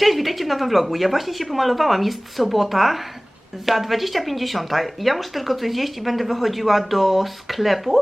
Cześć, witajcie w nowym vlogu. Ja właśnie się pomalowałam, jest sobota za 20.50. Ja muszę tylko coś zjeść i będę wychodziła do sklepu.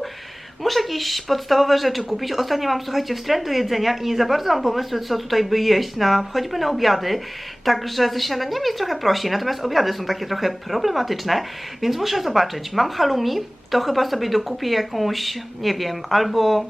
Muszę jakieś podstawowe rzeczy kupić. Ostatnio mam, słuchajcie, wstręt do jedzenia i nie za bardzo mam pomysły, co tutaj by jeść, na, choćby na obiady. Także ze śniadaniami jest trochę prościej, natomiast obiady są takie trochę problematyczne, więc muszę zobaczyć. Mam halloumi, to chyba sobie dokupię jakąś, nie wiem, albo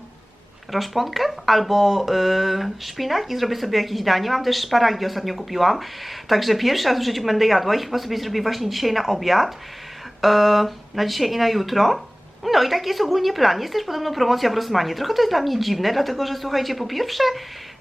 roszponkę albo y, szpinak i zrobię sobie jakieś danie. Mam też szparagi ostatnio kupiłam, także pierwszy raz w życiu będę jadła i chyba sobie zrobię właśnie dzisiaj na obiad, y, na dzisiaj i na jutro. No i taki jest ogólnie plan. Jest też podobno promocja w Rosmanie. Trochę to jest dla mnie dziwne, dlatego że słuchajcie, po pierwsze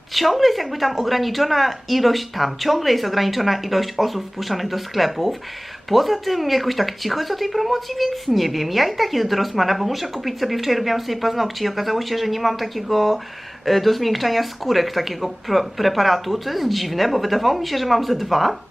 ciągle jest jakby tam ograniczona ilość, tam ciągle jest ograniczona ilość osób wpuszczanych do sklepów. Poza tym jakoś tak cicho jest o tej promocji, więc nie wiem. Ja i tak idę do Rossmana, bo muszę kupić sobie, wczoraj robiłam sobie paznokcie i okazało się, że nie mam takiego e, do zmiękczania skórek, takiego preparatu, co jest dziwne, bo wydawało mi się, że mam ze dwa.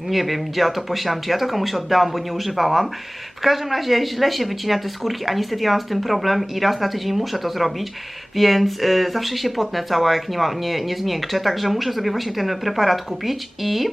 Nie wiem, gdzie ja to posiałam, czy ja to komuś oddałam, bo nie używałam. W każdym razie źle się wycina te skórki, a niestety ja mam z tym problem i raz na tydzień muszę to zrobić, więc y, zawsze się potnę cała, jak nie, mam, nie, nie zmiękczę, także muszę sobie właśnie ten preparat kupić i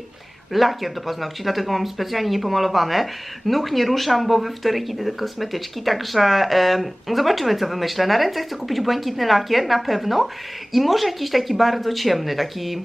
lakier do paznokci, dlatego mam specjalnie niepomalowane. Nóg nie ruszam, bo we wtorek idę do kosmetyczki, także em, zobaczymy co wymyślę. Na ręce chcę kupić błękitny lakier, na pewno i może jakiś taki bardzo ciemny, taki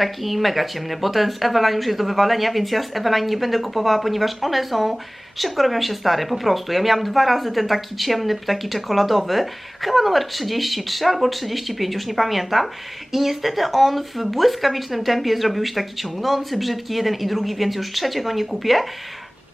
taki mega ciemny, bo ten z Eveline już jest do wywalenia, więc ja z Eveline nie będę kupowała, ponieważ one są, szybko robią się stare, po prostu. Ja miałam dwa razy ten taki ciemny, taki czekoladowy, chyba numer 33 albo 35, już nie pamiętam. I niestety on w błyskawicznym tempie zrobił się taki ciągnący, brzydki, jeden i drugi, więc już trzeciego nie kupię.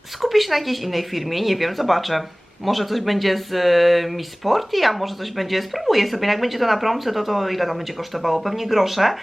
Skupię się na jakiejś innej firmie, nie wiem, zobaczę. Może coś będzie z y, Miss Sporty, a może coś będzie, spróbuję sobie, jak będzie to na promce, to to ile tam będzie kosztowało? Pewnie grosze.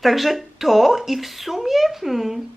Także to i w sumie hmm,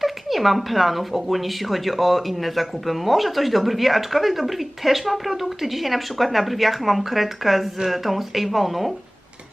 tak nie mam planów ogólnie, jeśli chodzi o inne zakupy. Może coś do brwi, aczkolwiek do brwi też mam produkty. Dzisiaj na przykład na brwiach mam kredkę z tą z Avonu.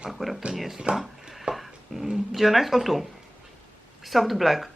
Akurat to nie jest ta. Mm, Gdzie ona jest? O tu. Soft Black.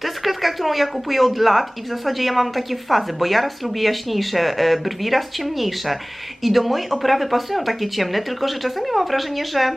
To jest kredka, którą ja kupuję od lat i w zasadzie ja mam takie fazy, bo ja raz lubię jaśniejsze e, brwi, raz ciemniejsze. I do mojej oprawy pasują takie ciemne, tylko że czasami mam wrażenie, że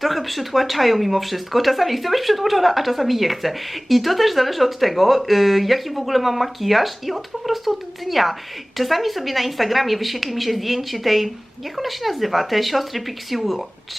trochę przytłaczają mimo wszystko. Czasami chcę być przytłoczona, a czasami nie chcę. I to też zależy od tego, yy, jaki w ogóle mam makijaż i od po prostu od dnia. Czasami sobie na Instagramie wyświetli mi się zdjęcie tej, jak ona się nazywa, te siostry Pixie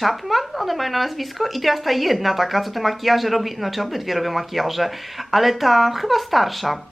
Chapman, one mają na nazwisko i teraz ta jedna taka, co te makijaże robi, znaczy obydwie robią makijaże, ale ta chyba starsza.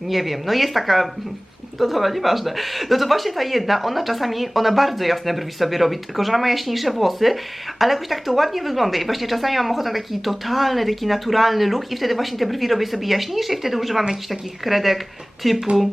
Nie wiem, no jest taka, to dobra, nieważne. No to właśnie ta jedna, ona czasami, ona bardzo jasne brwi sobie robi, tylko że ona ma jaśniejsze włosy, ale jakoś tak to ładnie wygląda i właśnie czasami mam ochotę na taki totalny, taki naturalny look i wtedy właśnie te brwi robię sobie jaśniejsze i wtedy używam jakichś takich kredek typu,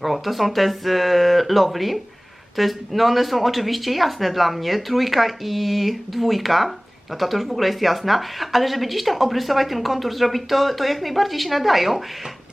o, to są te z e, Lovely. To jest, no one są oczywiście jasne dla mnie, trójka i dwójka. No ta to już w ogóle jest jasna, ale żeby gdzieś tam obrysować ten kontur, zrobić, to, to jak najbardziej się nadają.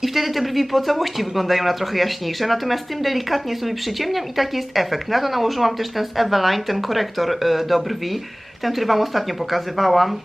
I wtedy te brwi po całości wyglądają na trochę jaśniejsze, natomiast tym delikatnie sobie przyciemniam i taki jest efekt. Na to nałożyłam też ten z Eveline, ten korektor y, do brwi, ten, który Wam ostatnio pokazywałam.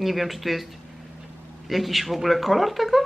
Nie wiem, czy tu jest jakiś w ogóle kolor tego?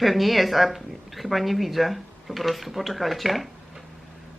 Pewnie jest, ale chyba nie widzę. Po prostu, poczekajcie.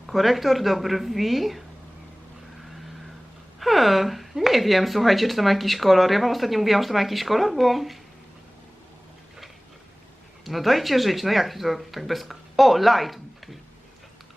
Korektor do brwi. Hmm, nie wiem, słuchajcie, czy to ma jakiś kolor. Ja Wam ostatnio mówiłam, że to ma jakiś kolor, bo... No dajcie żyć, no jak to tak bez... O, light!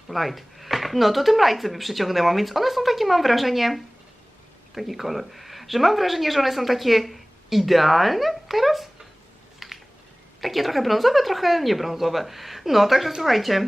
Light. No to tym light sobie przyciągnęłam, więc one są takie, mam wrażenie... Taki kolor. Że mam wrażenie, że one są takie idealne teraz. Takie trochę brązowe, trochę niebrązowe. No, także słuchajcie,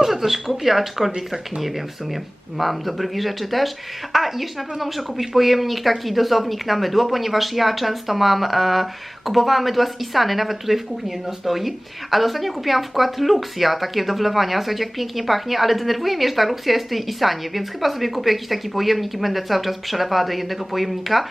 może coś kupię, aczkolwiek tak nie wiem w sumie. Mam do brwi rzeczy też. A, jeszcze na pewno muszę kupić pojemnik, taki dozownik na mydło, ponieważ ja często mam, e, kupowałam mydła z Isany, nawet tutaj w kuchni jedno stoi, ale ostatnio kupiłam wkład Luxia, takie do wlewania, słuchajcie jak pięknie pachnie, ale denerwuje mnie, że ta Luxia jest w tej Isanie, więc chyba sobie kupię jakiś taki pojemnik i będę cały czas przelewała do jednego pojemnika.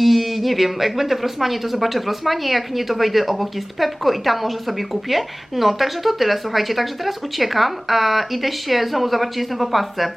I nie wiem, jak będę w Rosmanie, to zobaczę w Rosmanie, jak nie, to wejdę obok jest Pepko i tam może sobie kupię. No, także to tyle, słuchajcie, także teraz uciekam, a idę się, znowu zobaczcie, jestem w opasce.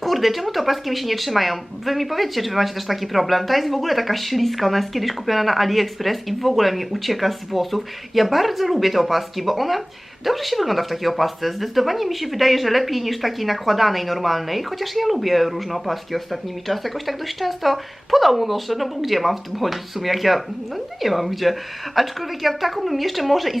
Kurde, czemu te opaski mi się nie trzymają? Wy mi powiedzcie, czy wy macie też taki problem. Ta jest w ogóle taka śliska, ona jest kiedyś kupiona na AliExpress i w ogóle mi ucieka z włosów. Ja bardzo lubię te opaski, bo one dobrze się wygląda w takiej opasce. Zdecydowanie mi się wydaje, że lepiej niż takiej nakładanej, normalnej, chociaż ja lubię różne opaski ostatnimi czasy, jakoś tak dość często po domu noszę, no bo gdzie mam w tym chodzić w sumie, jak ja, no nie mam gdzie. Aczkolwiek ja taką bym jeszcze może i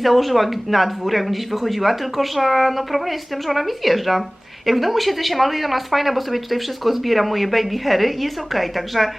założyła na dwór, jak gdzieś wychodziła, tylko że no problem jest z tym, że ona mi zjeżdża. Jak w domu siedzę się maluje, ona jest fajna, bo sobie tutaj wszystko zbiera moje baby hairy i jest okej, także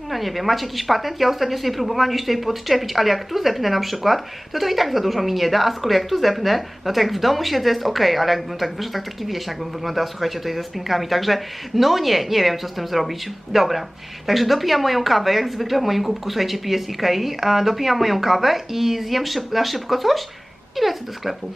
no nie wiem, macie jakiś patent? Ja ostatnio sobie próbowałam gdzieś tutaj podczepić, ale jak tu zepnę na przykład, to to i tak za dużo mi nie da, a kolei jak tu zepnę, no to jak w domu siedzę jest ok, ale jakbym tak wyszedł, tak taki wieśniak bym wyglądała, słuchajcie, tutaj ze spinkami, także no nie, nie wiem co z tym zrobić. Dobra, także dopijam moją kawę, jak zwykle w moim kubku, słuchajcie, piję z Ikei, dopijam moją kawę i zjem szyb na szybko coś i lecę do sklepu.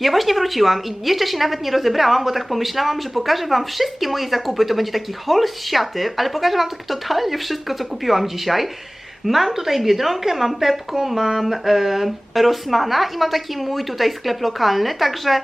Ja właśnie wróciłam i jeszcze się nawet nie rozebrałam, bo tak pomyślałam, że pokażę Wam wszystkie moje zakupy. To będzie taki haul z siaty, ale pokażę Wam tak totalnie wszystko, co kupiłam dzisiaj. Mam tutaj Biedronkę, mam Pepko, mam e, Rossmana i mam taki mój tutaj sklep lokalny, także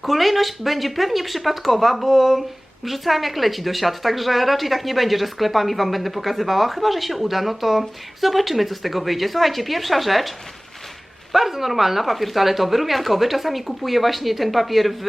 kolejność będzie pewnie przypadkowa, bo wrzucałam jak leci do siat, także raczej tak nie będzie, że sklepami Wam będę pokazywała, chyba, że się uda, no to zobaczymy, co z tego wyjdzie. Słuchajcie, pierwsza rzecz, bardzo normalna, papier toaletowy, rumiankowy. Czasami kupuję właśnie ten papier w,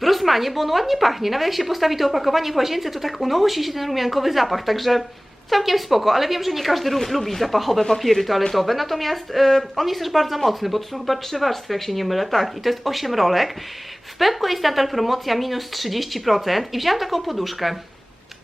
w Rossmanie, bo on ładnie pachnie. Nawet jak się postawi to opakowanie w łazience, to tak unosi się ten rumiankowy zapach, także całkiem spoko, ale wiem, że nie każdy lu- lubi zapachowe papiery toaletowe, natomiast e, on jest też bardzo mocny, bo to są chyba trzy warstwy, jak się nie mylę, tak, i to jest 8 rolek. W Pepko jest nadal promocja minus 30% i wzięłam taką poduszkę.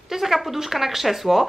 To jest taka poduszka na krzesło.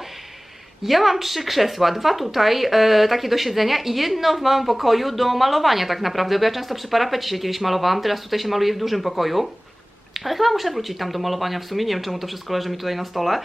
Ja mam trzy krzesła, dwa tutaj, e, takie do siedzenia i jedno w małym pokoju do malowania tak naprawdę, bo ja często przy parapecie się kiedyś malowałam, teraz tutaj się maluje w dużym pokoju. Ale chyba muszę wrócić tam do malowania w sumie, nie wiem czemu to wszystko leży mi tutaj na stole.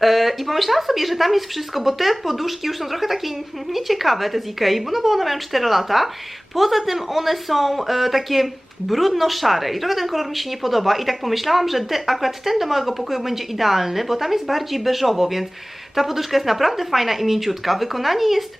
E, I pomyślałam sobie, że tam jest wszystko, bo te poduszki już są trochę takie nieciekawe, te z Ikei, bo no bo one mają 4 lata. Poza tym one są e, takie brudno-szare i trochę ten kolor mi się nie podoba i tak pomyślałam, że te, akurat ten do małego pokoju będzie idealny, bo tam jest bardziej beżowo, więc ta poduszka jest naprawdę fajna i mięciutka. Wykonanie jest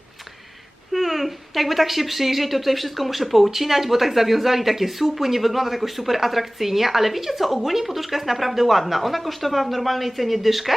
Hmm, jakby tak się przyjrzeć, to tutaj wszystko muszę poucinać, bo tak zawiązali takie słupy, nie wygląda to jakoś super atrakcyjnie, ale wiecie co, ogólnie poduszka jest naprawdę ładna. Ona kosztowała w normalnej cenie dyszkę,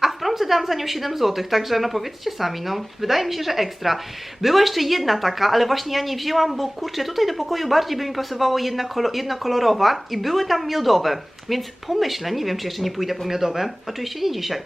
a w promce dałam za nią 7 zł, także no powiedzcie sami, no wydaje mi się, że ekstra. Była jeszcze jedna taka, ale właśnie ja nie wzięłam, bo kurczę, tutaj do pokoju bardziej by mi pasowało jedna kolo jednokolorowa i były tam miodowe, więc pomyślę, nie wiem czy jeszcze nie pójdę po miodowe, oczywiście nie dzisiaj.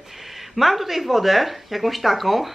Mam tutaj wodę, jakąś taką,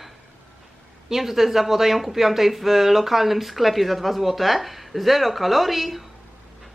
nie wiem co to jest za woda, ją kupiłam tutaj w lokalnym sklepie za 2 zł. Zero kalorii,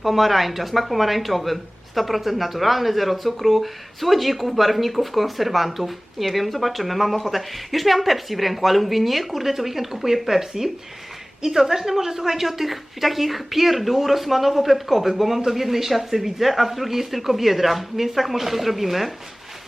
pomarańcza, smak pomarańczowy. 100% naturalny, zero cukru, słodzików, barwników, konserwantów. Nie wiem, zobaczymy, mam ochotę. Już miałam Pepsi w ręku, ale mówię, nie, kurde, co weekend kupuję Pepsi. I co, zacznę może słuchajcie od tych takich pierdół rosmanowo-pepkowych, bo mam to w jednej siatce widzę, a w drugiej jest tylko biedra, więc tak może to zrobimy.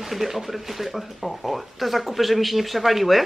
To sobie oprę tutaj, o, o, te zakupy, żeby mi się nie przewaliły.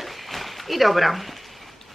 I dobra,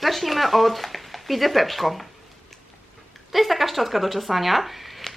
zacznijmy od, widzę Pepko. To jest taka szczotka do czesania.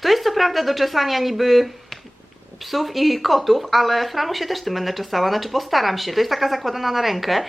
To jest co prawda do czesania niby psów i kotów, ale Franu się też tym będę czesała, znaczy postaram się. To jest taka zakładana na rękę.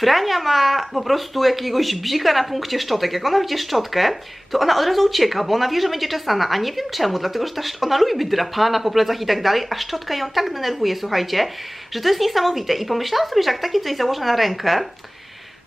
Frania ma po prostu jakiegoś bzika na punkcie szczotek. Jak ona widzi szczotkę, to ona od razu ucieka, bo ona wie, że będzie czesana, a nie wiem czemu, dlatego że ta, ona lubi być drapana po plecach i tak dalej, a szczotka ją tak denerwuje, słuchajcie, że to jest niesamowite. I pomyślałam sobie, że jak takie coś założę na rękę,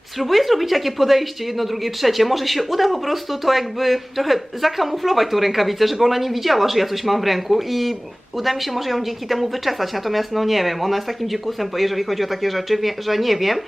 Spróbuję zrobić takie podejście, jedno, drugie, trzecie. Może się uda po prostu to jakby trochę zakamuflować tą rękawicę, żeby ona nie widziała, że ja coś mam w ręku i uda mi się może ją dzięki temu wyczesać. Natomiast no nie wiem, ona jest takim dzikusem, jeżeli chodzi o takie rzeczy, że nie wiem.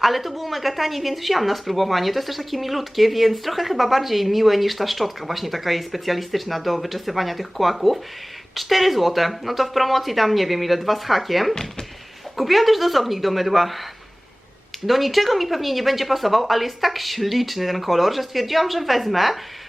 Ale to było mega tanie, więc wziąłam na spróbowanie. To jest też takie milutkie, więc trochę chyba bardziej miłe niż ta szczotka właśnie taka jej specjalistyczna do wyczesywania tych kłaków. 4 zł. No to w promocji tam nie wiem ile, dwa z hakiem. Kupiłam też dozownik do mydła. Do niczego mi pewnie nie będzie pasował, ale jest tak śliczny ten kolor, że stwierdziłam, że wezmę.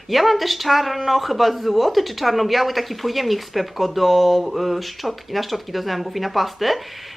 Ja mam też czarno, chyba złoty czy czarno-biały taki pojemnik z Pepko do y, szczotki, na szczotki do zębów i na pasty.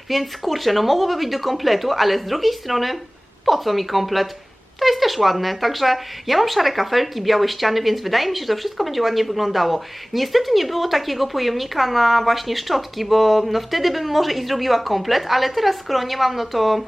Więc kurczę, no mogłoby być do kompletu, ale z drugiej strony po co mi komplet? To jest też ładne, także ja mam szare kafelki, białe ściany, więc wydaje mi się, że to wszystko będzie ładnie wyglądało. Niestety nie było takiego pojemnika na właśnie szczotki, bo no wtedy bym może i zrobiła komplet, ale teraz skoro nie mam, no to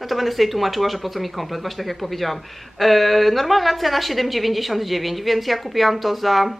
no to będę sobie tłumaczyła, że po co mi komplet, właśnie tak jak powiedziałam. Eee, normalna cena 7,99, więc ja kupiłam to za...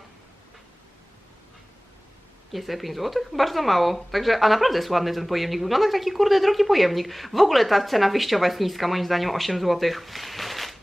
Jest 5 zł? Bardzo mało. Także, a naprawdę jest ładny ten pojemnik. Wygląda jak taki kurde drogi pojemnik. W ogóle ta cena wyjściowa jest niska, moim zdaniem 8 zł.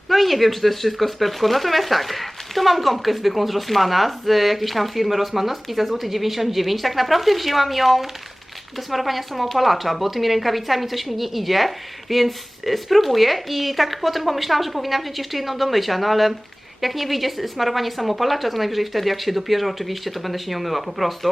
No i nie wiem, czy to jest wszystko z Pepko. Natomiast tak, Tu mam gąbkę zwykłą z Rossmana, z jakiejś tam firmy Rossmanowskiej za złoty 99. Tak naprawdę wzięłam ją do smarowania samoopalacza, bo tymi rękawicami coś mi nie idzie, więc y, spróbuję i tak potem pomyślałam, że powinnam wziąć jeszcze jedną do mycia, no ale jak nie wyjdzie smarowanie samoopalacza, to najwyżej wtedy jak się dopierze oczywiście, to będę się nią myła po prostu.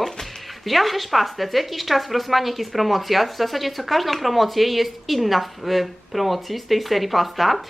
Wzięłam też pastę, co jakiś czas w Rossmanie jak jest promocja, w zasadzie co każdą promocję jest inna w promocji z tej serii pasta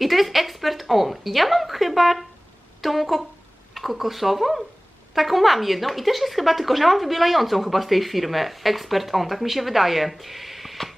i to jest Expert On. Ja mam chyba tą ko kokosową? Taką mam jedną i też jest chyba, tylko że mam wybielającą chyba z tej firmy Expert On, tak mi się wydaje.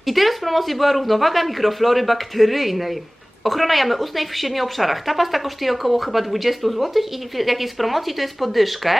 I teraz w promocji była równowaga mikroflory bakteryjnej. Ochrona jamy ustnej w 7 obszarach. Ta pasta kosztuje około chyba 20 zł i jak jest w promocji to jest podyszkę,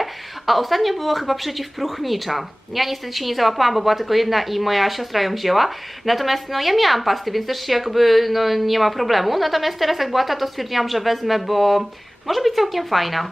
a ostatnio było chyba przeciwpróchnicza. Ja niestety się nie załapałam, bo była tylko jedna i moja siostra ją wzięła. Natomiast no ja miałam pasty, więc też się jakby no nie ma problemu. Natomiast teraz jak była ta, to stwierdziłam, że wezmę, bo może być całkiem fajna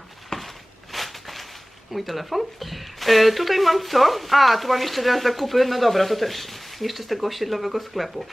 mój telefon. E, tutaj mam co? A, tu mam jeszcze teraz zakupy. No dobra, to też jeszcze z tego osiedlowego sklepu.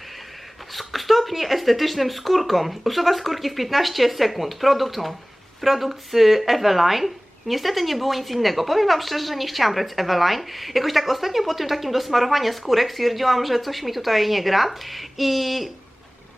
Sk- Stopnie estetycznym skórką. Usuwa skórki w 15 sekund. Produkt, o, produkt z Eveline. Niestety nie było nic innego. Powiem Wam szczerze, że nie chciałam brać z Eveline. Jakoś tak ostatnio po tym takim do smarowania skórek stwierdziłam, że coś mi tutaj nie gra. I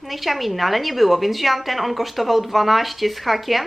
no i chciałam inny, ale nie było, więc wzięłam ten, on kosztował 12 z hakiem.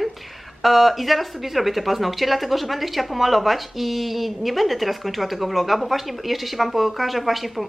E, I zaraz sobie zrobię te paznokcie, dlatego że będę chciała pomalować i nie będę teraz kończyła tego vloga, bo właśnie jeszcze się Wam pokażę właśnie w pom-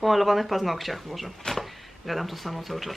pomalowanych paznokciach może. Gadam to samo cały czas.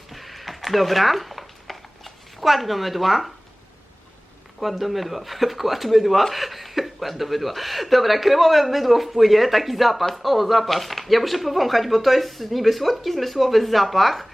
Dobra. Wkład do mydła. Wkład do mydła. Wkład mydła. Wkład do mydła. Dobra, kremowe mydło wpłynie, taki zapas. O, zapas. Ja muszę powąchać, bo to jest niby słodki, zmysłowy zapach.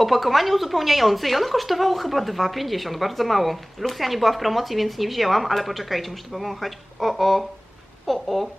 Opakowanie uzupełniające i ono kosztowało chyba 2,50, bardzo mało. Luxia nie była w promocji, więc nie wzięłam, ale poczekajcie, muszę to powąchać. O, o, o, o.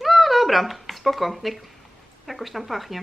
No dobra, spoko, Jak, jakoś tam pachnie.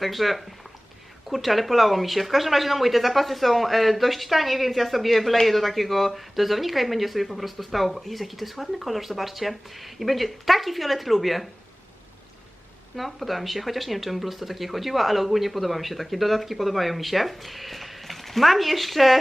Także, kurczę, ale polało mi się. W każdym razie, no mówię, te zapasy są e, dość tanie, więc ja sobie wleję do takiego dozownika i będzie sobie po prostu stało. Jest jaki to jest ładny kolor, zobaczcie. I będzie, taki fiolet lubię. No, podoba mi się, chociaż nie wiem, czym bluzce takiej chodziła, ale ogólnie podoba mi się takie. Dodatki podobają mi się. Mam jeszcze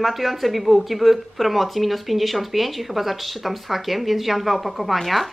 matujące bibułki, były w promocji, minus 55 i chyba za 3 tam z hakiem, więc wziąłam dwa opakowania.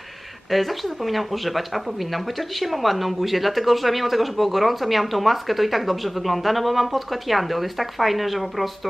E, Zawsze zapominam używać, a powinnam, chociaż dzisiaj mam ładną buzię, dlatego że mimo tego, że było gorąco, miałam tą maskę, to i tak dobrze wygląda, no bo mam podkład Jandy, on jest tak fajny, że po prostu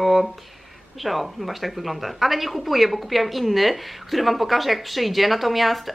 że o, no właśnie tak wygląda. Ale nie kupuję, bo kupiłam inny, który Wam pokażę jak przyjdzie, natomiast e,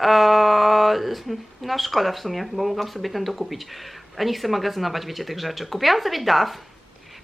no szkoda w sumie, bo mogłam sobie ten dokupić. A nie chcę magazynować, wiecie, tych rzeczy. Kupiłam sobie DAF,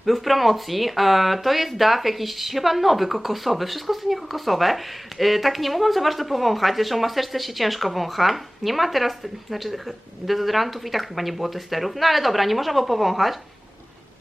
był w promocji, e, to jest DAF jakiś chyba nowy, kokosowy, wszystko ostatnio kokosowe. E, tak nie mogłam za bardzo powąchać, zresztą maseczce się ciężko wącha. Nie ma teraz, znaczy dezodorantów i tak chyba nie było testerów, no ale dobra, nie można było powąchać.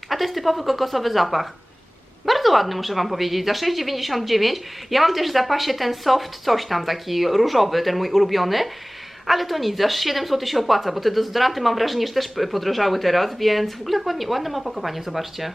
A to jest typowy kokosowy zapach. Bardzo ładny, muszę Wam powiedzieć, za 6,99. Ja mam też w zapasie ten soft coś tam, taki różowy, ten mój ulubiony. Ale to nic, aż 7 zł się opłaca, bo te dezodoranty mam wrażenie, że też podrożały teraz, więc w ogóle ładnie, ładne ma opakowanie, zobaczcie.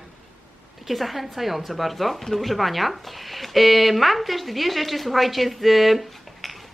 Takie zachęcające bardzo do używania. Yy, mam też dwie rzeczy, słuchajcie, z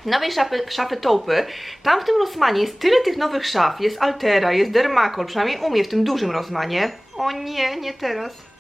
nowej szafy, szafy Taupy. Tam w tym Rossmanie jest tyle tych nowych szaf, jest Altera, jest Dermacol, przynajmniej u mnie w tym dużym Rossmanie. O nie, nie teraz.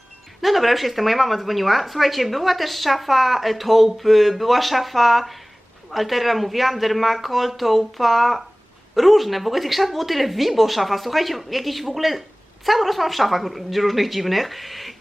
No dobra, już jestem, moja mama dzwoniła. Słuchajcie, była też szafa e, była szafa Altera, mówiłam, Dermacol, Taupa, różne. W ogóle tych szaf było tyle, Vibo szafa, słuchajcie, jakieś w ogóle cały rozmam w szafach różnych dziwnych.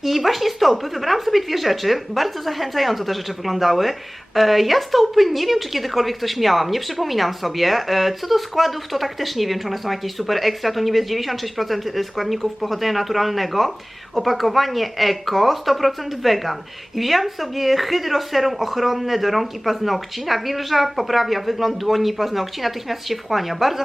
I właśnie z Taupy wybrałam sobie dwie rzeczy, bardzo zachęcająco te rzeczy wyglądały. E, ja z Taupy nie wiem, czy kiedykolwiek coś miałam, nie przypominam sobie. E, co do składów, to tak też nie wiem, czy one są jakieś super ekstra, to niby jest 96% składników pochodzenia naturalnego. Opakowanie eko, 100% vegan. I wzięłam sobie hydroserum ochronne do rąk i paznokci. Nawilża, poprawia wygląd dłoni i paznokci, natychmiast się wchłania. Bardzo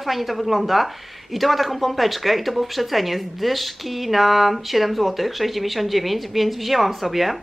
fajnie to wygląda. I to ma taką pompeczkę i to było w przecenie z dyszki na 7 zł, 6,99, więc wzięłam sobie.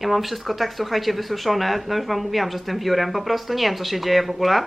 Ja mam wszystko tak, słuchajcie, wysuszone. No już Wam mówiłam, że jestem wiórem. Po prostu nie wiem, co się dzieje w ogóle.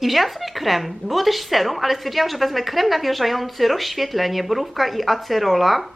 I wzięłam sobie krem. Było też serum, ale stwierdziłam, że wezmę krem nawilżający rozświetlenie, borówka i acerola.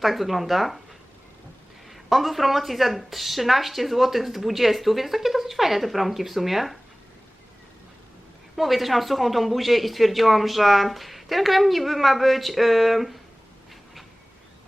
Tak wygląda. On był w promocji za 13 zł z 20, więc takie dosyć fajne te promki w sumie. Mówię, też mam suchą tą buzię i stwierdziłam, że ten krem niby ma być... Yy...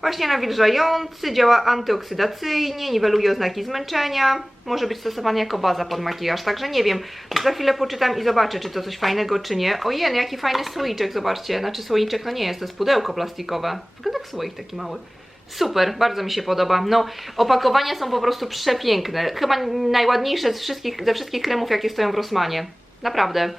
Właśnie nawilżający, działa antyoksydacyjnie, niweluje oznaki zmęczenia. Może być stosowany jako baza pod makijaż, także nie wiem. Za chwilę poczytam i zobaczę, czy to coś fajnego, czy nie. Ojej, jaki fajny słoiczek, zobaczcie. Znaczy słoiczek no nie jest, to jest pudełko plastikowe. Wygląda jak słoik taki mały. Super, bardzo mi się podoba. No, opakowania są po prostu przepiękne. Chyba najładniejsze z wszystkich, ze wszystkich kremów, jakie stoją w Rossmanie. Naprawdę.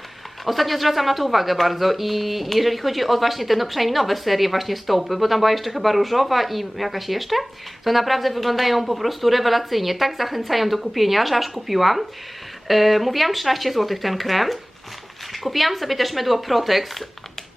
Ostatnio zwracam na to uwagę bardzo i jeżeli chodzi o właśnie te, no przynajmniej nowe serie właśnie stołpy, bo tam była jeszcze chyba różowa i jakaś jeszcze, to naprawdę wyglądają po prostu rewelacyjnie. Tak zachęcają do kupienia, że aż kupiłam. Yy, mówiłam 13 zł ten krem. Kupiłam sobie też mydło Protex.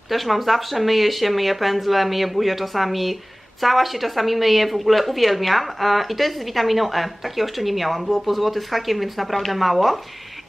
Też mam zawsze, myję się, myję pędzle, myję buzię czasami. Cała się czasami myję, w ogóle uwielbiam. E, I to jest z witaminą E. Takiego jeszcze nie miałam. Było po złoty z hakiem, więc naprawdę mało.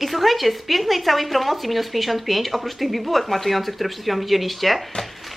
I słuchajcie, z pięknej całej promocji minus 55, oprócz tych bibułek matujących, które przed chwilą widzieliście,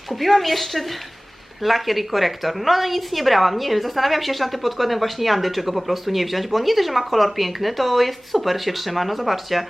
kupiłam jeszcze lakier i korektor. No, no nic nie brałam, nie wiem, zastanawiam się jeszcze nad tym podkładem właśnie Jandy, czy go po prostu nie wziąć, bo nie dość, że ma kolor piękny, to jest super, się trzyma, no zobaczcie.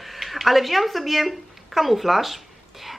Ale wzięłam sobie kamuflaż,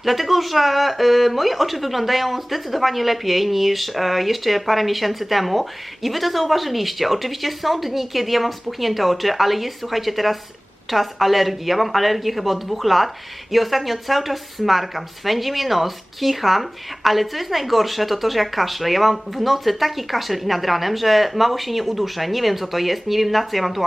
Dlatego, że y, moje oczy wyglądają zdecydowanie lepiej niż y, jeszcze parę miesięcy temu i Wy to zauważyliście. Oczywiście są dni, kiedy ja mam spuchnięte oczy, ale jest, słuchajcie, teraz czas alergii. Ja mam alergię chyba od dwóch lat i ostatnio cały czas smarkam, swędzi mnie nos, kicham, ale co jest najgorsze, to to, że ja kaszlę. Ja mam w nocy taki kaszel i nad ranem, że mało się nie uduszę. Nie wiem co to jest, nie wiem na co ja mam tą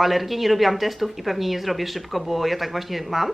alergię, nie robiłam testów i pewnie nie zrobię szybko, bo ja tak właśnie mam.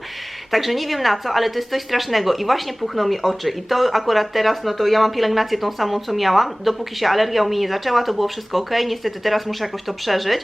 Także nie wiem na co, ale to jest coś strasznego i właśnie puchną mi oczy i to akurat teraz, no to ja mam pielęgnację tą samą co miałam, dopóki się alergia u mnie nie zaczęła, to było wszystko ok, niestety teraz muszę jakoś to przeżyć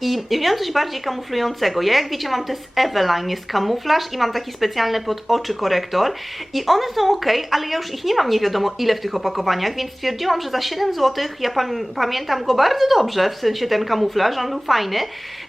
i wziąłem coś bardziej kamuflującego. Ja jak wiecie mam te z Eveline, jest kamuflaż i mam taki specjalny pod oczy korektor. I one są ok, ale ja już ich nie mam nie wiadomo ile w tych opakowaniach, więc stwierdziłam, że za 7 zł ja pam pamiętam go bardzo dobrze, w sensie ten kamuflaż, on był fajny,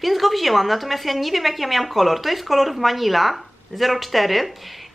więc go wzięłam, natomiast ja nie wiem jaki ja miałam kolor, to jest kolor w Manila 04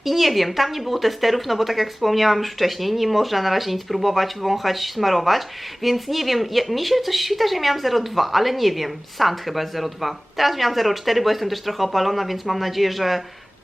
i nie wiem, tam nie było testerów, no bo tak jak wspomniałam już wcześniej, nie można na razie nic próbować, wąchać, smarować, więc nie wiem, ja, mi się coś świta, że miałam 0,2, ale nie wiem, Sand chyba jest 0,2. Teraz miałam 0,4, bo jestem też trochę opalona, więc mam nadzieję, że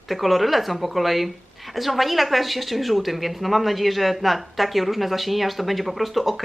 te kolory lecą po kolei. Zresztą wanila kojarzy się z czymś żółtym, więc no mam nadzieję, że na takie różne zasienienia, że to będzie po prostu ok.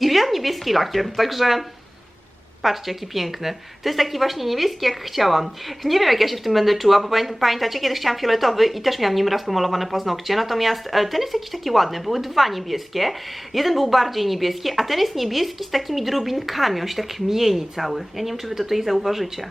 I wziąłem niebieski lakier, także Patrzcie, jaki piękny. To jest taki właśnie niebieski, jak chciałam. Nie wiem, jak ja się w tym będę czuła, bo pamię- pamiętacie, kiedy chciałam fioletowy i też miałam nim raz pomalowane paznokcie, natomiast e, ten jest jakiś taki ładny. Były dwa niebieskie. Jeden był bardziej niebieski, a ten jest niebieski z takimi drobinkami. On się tak mieni cały. Ja nie wiem, czy wy to tutaj zauważycie.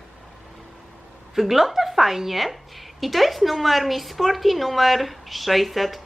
Wygląda fajnie. I to jest numer Miss Sporty, numer 600.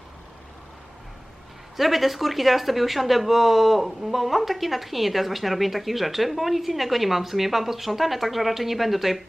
Zrobię te skórki, zaraz sobie usiądę, bo, bo mam takie natchnienie teraz właśnie na robienie takich rzeczy, bo nic innego nie mam w sumie. Mam posprzątane, także raczej nie będę tutaj...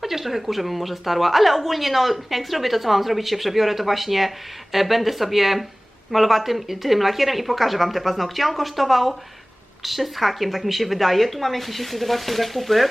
Chociaż trochę kurzę bym może starła, ale ogólnie no, jak zrobię to, co mam zrobić, się przebiorę, to właśnie e, będę sobie malowała tym, tym lakierem i pokażę Wam te paznokcie. On kosztował 3 z hakiem, tak mi się wydaje. Tu mam jakieś jeszcze, zobaczcie, zakupy.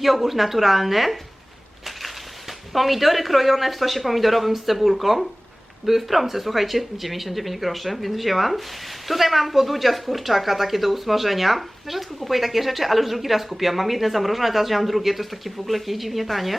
Jogurt naturalny. Pomidory krojone w sosie pomidorowym z cebulką. Były w promce, słuchajcie, 99 groszy, więc wzięłam. Tutaj mam podudzia z kurczaka, takie do usmażenia. Rzadko kupuję takie rzeczy, ale już drugi raz kupiłam. Mam jedne zamrożone, teraz wziąłam drugie, to jest takie w ogóle jakieś dziwnie tanie.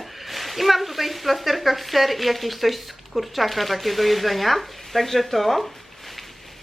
I mam tutaj w plasterkach ser i jakieś coś z kurczaka takie do jedzenia. Także to.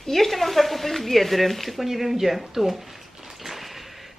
I jeszcze mam zakupy z Biedry, tylko nie wiem gdzie. Tu.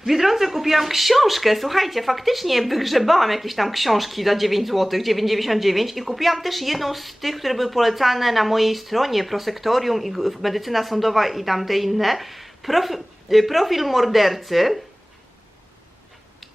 W Biedronce kupiłam książkę, słuchajcie, faktycznie wygrzebałam jakieś tam książki za 9 zł, 9,99 i kupiłam też jedną z tych, które były polecane na mojej stronie, Prosektorium i Medycyna Sądowa i tamte inne. Profil, y, profil mordercy.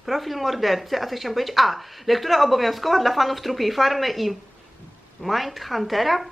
Profil mordercy, a co chciałam powiedzieć? A, lektura obowiązkowa dla fanów Trupiej Farmy i Mindhuntera?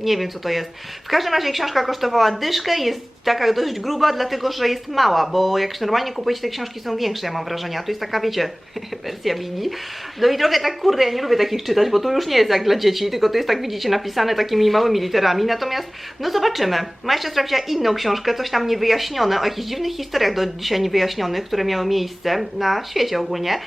Nie wiem co to jest. W każdym razie książka kosztowała dyszkę, jest taka dość gruba, dlatego że jest mała, bo jak normalnie kupujecie te książki są większe, ja mam wrażenie, a tu jest taka, wiecie, wersja mini. No i trochę tak, kurde, ja nie lubię takich czytać, bo tu już nie jest jak dla dzieci, tylko tu jest tak, widzicie, napisane takimi małymi literami, natomiast, no zobaczymy. Ma jeszcze sprawdziła inną książkę, coś tam niewyjaśnione, o jakichś dziwnych historiach do dzisiaj niewyjaśnionych, które miały miejsce na świecie ogólnie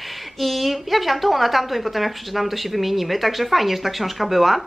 i ja wziąłam tą, ona tamtą i potem jak przeczytamy, to się wymienimy, także fajnie, że ta książka była.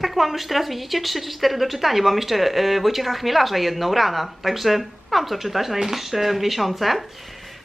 Tak mam już teraz, widzicie, 3 czy 4 do czytania, mam jeszcze e, Wojciecha Chmielarza jedną, rana. Także mam co czytać na najbliższe miesiące.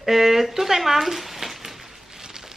E, tutaj mam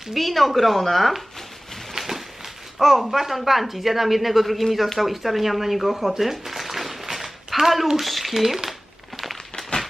winogrona. O, baton Banti. Zjadam jednego, drugi mi został i wcale nie mam na niego ochoty. Paluszki.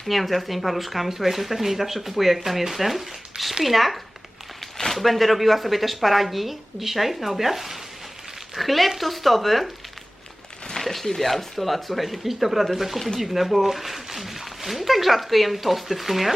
Nie wiem co ja z tymi paluszkami, słuchajcie, ostatnio jej zawsze kupuję jak tam jestem. Szpinak, bo będę robiła sobie też paragi dzisiaj na obiad. Chleb tostowy. Też nie miałam 100 lat, słuchajcie, jakieś naprawdę zakupy dziwne, bo tak rzadko jem tosty w sumie.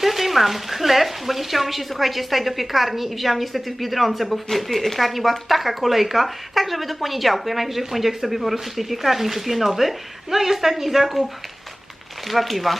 Tutaj mam chleb, bo nie chciało mi się, słuchajcie, stać do piekarni i wzięłam niestety w Biedronce, bo w pie- piekarni była taka kolejka, tak żeby do poniedziałku. Ja najwyżej w poniedziałek sobie po prostu w tej piekarni kupię nowy. No i ostatni zakup, dwa piwa.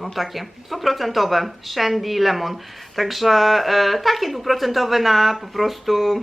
O takie, dwuprocentowe, Shandy Lemon. Także e, takie dwuprocentowe na po prostu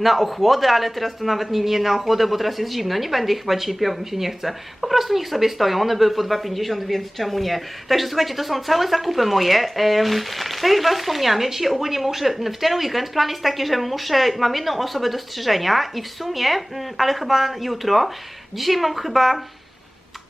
na ochłodę, ale teraz to nawet nie, nie na ochłodę, bo teraz jest zimno. Nie będę ich chyba dzisiaj pił, bo mi się nie chce. Po prostu niech sobie stoją. One były po 2,50, więc czemu nie? Także słuchajcie, to są całe zakupy moje. Em, tak jak Wam wspomniałam, ja dzisiaj ogólnie muszę, w ten weekend plan jest taki, że muszę, mam jedną osobę do strzyżenia i w sumie, mm, ale chyba jutro, dzisiaj mam chyba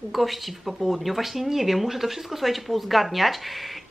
gości w popołudniu. Właśnie nie wiem, muszę to wszystko, słuchajcie, pouzgadniać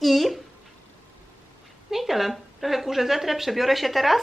i no i tyle. Trochę kurzę zetrę, przebiorę się teraz,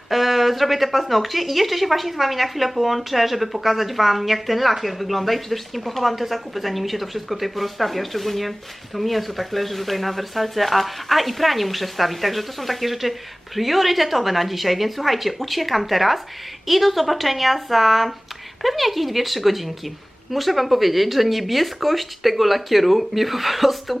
e, zrobię te paznokcie i jeszcze się właśnie z Wami na chwilę połączę, żeby pokazać Wam jak ten lakier wygląda i przede wszystkim pochowam te zakupy, zanim mi się to wszystko tutaj porozstawia, szczególnie to mięso tak leży tutaj na wersalce, a, a i pranie muszę wstawić, także to są takie rzeczy priorytetowe na dzisiaj, więc słuchajcie, uciekam teraz i do zobaczenia za pewnie jakieś 2-3 godzinki. Muszę Wam powiedzieć, że niebieskość tego lakieru mnie po prostu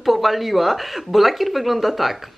powaliła, bo lakier wygląda tak.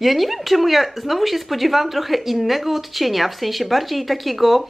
Ja nie wiem, czemu ja znowu się spodziewałam trochę innego odcienia, w sensie bardziej takiego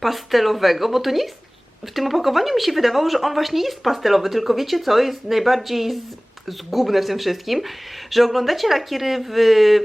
pastelowego, bo to nie jest. W tym opakowaniu mi się wydawało, że on właśnie jest pastelowy, tylko wiecie co jest najbardziej z, zgubne w tym wszystkim, że oglądacie lakiery w,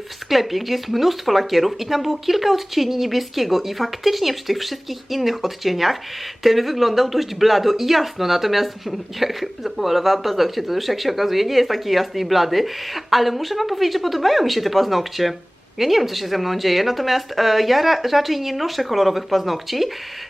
w sklepie, gdzie jest mnóstwo lakierów i tam było kilka odcieni niebieskiego i faktycznie przy tych wszystkich innych odcieniach ten wyglądał dość blado i jasno, natomiast jak zapomalowałam paznokcie, to już jak się okazuje nie jest taki jasny i blady, ale muszę Wam powiedzieć, że podobają mi się te paznokcie. Ja nie wiem, co się ze mną dzieje, natomiast e, ja ra raczej nie noszę kolorowych paznokci.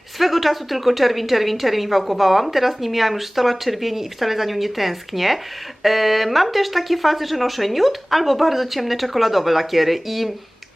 Swego czasu tylko czerwień, czerwień, czerwień wałkowałam. Teraz nie miałam już 100 lat czerwieni i wcale za nią nie tęsknię. E, mam też takie fazy, że noszę nude albo bardzo ciemne czekoladowe lakiery i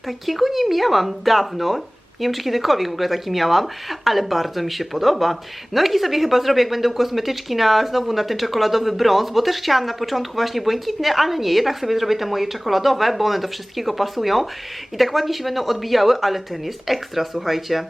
takiego nie miałam dawno. Nie wiem, czy kiedykolwiek w ogóle taki miałam, ale bardzo mi się podoba. Nogi sobie chyba zrobię, jak będę u kosmetyczki na, znowu na ten czekoladowy brąz, bo też chciałam na początku właśnie błękitny, ale nie, jednak sobie zrobię te moje czekoladowe, bo one do wszystkiego pasują i tak ładnie się będą odbijały, ale ten jest ekstra, słuchajcie.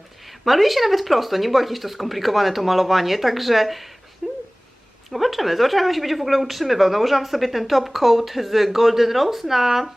Maluje się nawet prosto, nie było jakieś to skomplikowane to malowanie, także hmm, zobaczymy, zobaczymy jak on się będzie w ogóle utrzymywał. Nałożyłam sobie ten top coat z Golden Rose na,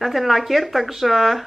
na ten lakier, także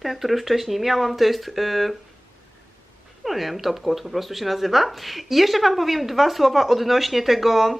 ten, który wcześniej miałam, to jest, yy, no nie wiem, top coat po prostu się nazywa. I jeszcze Wam powiem dwa słowa odnośnie tego,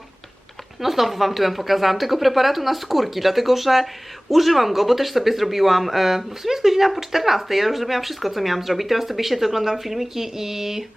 no znowu Wam tyłem pokazałam, tego preparatu na skórki, dlatego że użyłam go, bo też sobie zrobiłam, e, w sumie jest godzina po 14, ja już zrobiłam wszystko, co miałam zrobić, teraz sobie siedzę, oglądam filmiki i...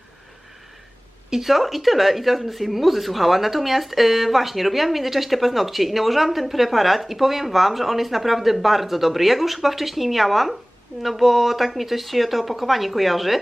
I co? I tyle. I teraz będę sobie muzy słuchała. Natomiast e, właśnie, robiłam w międzyczasie te paznokcie i nałożyłam ten preparat i powiem Wam, że on jest naprawdę bardzo dobry. Ja go już chyba wcześniej miałam, no bo tak mi coś się to opakowanie kojarzy.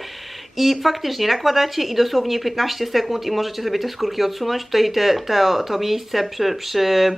I faktycznie nakładacie i dosłownie 15 sekund i możecie sobie te skórki odsunąć. Tutaj te, te, to miejsce przy, przy,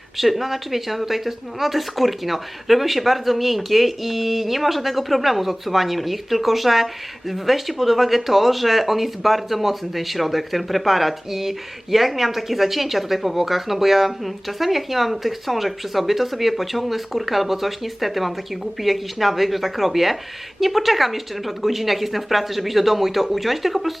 przy, no znaczy wiecie, no tutaj te, no, no te skórki, no, robią się bardzo miękkie i nie ma żadnego problemu z odsuwaniem ich, tylko że weźcie pod uwagę to, że on jest bardzo mocny, ten środek, ten preparat. I ja jak miałam takie zacięcia tutaj po bokach, no bo ja hmm, czasami jak nie mam tych cążek przy sobie, to sobie pociągnę skórkę albo coś, niestety mam taki głupi jakiś nawyk, że tak robię, nie poczekam jeszcze na przykład godzinę, jak jestem w pracy, żeby iść do domu i to uciąć, tylko po prostu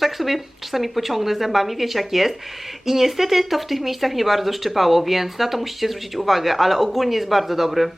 tak sobie czasami pociągnę zębami, wiecie jak jest. I niestety to w tych miejscach nie bardzo szczypało, więc na to musicie zwrócić uwagę, ale ogólnie jest bardzo dobry.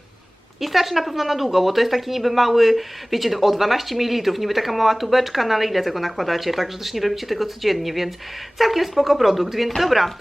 I starczy na pewno na długo, bo to jest taki niby mały, wiecie, o 12 ml, niby taka mała tubeczka, no ale ile tego nakładacie, także też nie robicie tego codziennie, więc całkiem spoko produkt, więc dobra.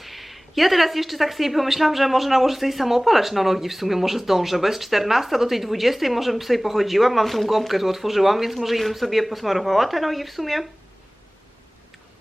Ja teraz jeszcze tak sobie pomyślałam, że może nałożę sobie samoopalacz na nogi w sumie, może zdążę, bo jest 14 do tej 20, może bym sobie pochodziła, mam tą gąbkę tu otworzyłam, więc może i bym sobie posmarowała te nogi w sumie.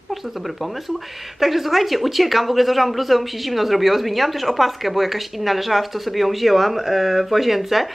To dobry pomysł. Także słuchajcie, uciekam, w ogóle założyłam bluzę, bo mi się zimno zrobiło. Zmieniłam też opaskę, bo jakaś inna leżała, w co sobie ją wzięłam e, w łazience.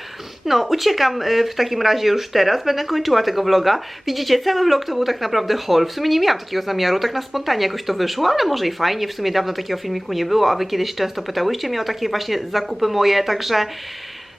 No, uciekam e, w takim razie już teraz. Będę kończyła tego vloga. Widzicie, cały vlog to był tak naprawdę haul. W sumie nie miałam takiego zamiaru, tak na spontanie jakoś to wyszło, ale może i fajnie. W sumie dawno takiego filmiku nie było, a wy kiedyś często pytałyście mnie o takie właśnie zakupy moje, także...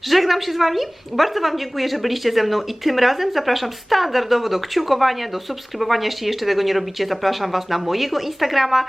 Żegnam się z Wami. Bardzo Wam dziękuję, że byliście ze mną i tym razem zapraszam standardowo do kciukowania, do subskrybowania. Jeśli jeszcze tego nie robicie, zapraszam Was na mojego Instagrama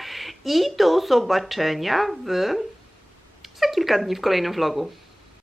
i do zobaczenia w... za kilka dni w kolejnym vlogu.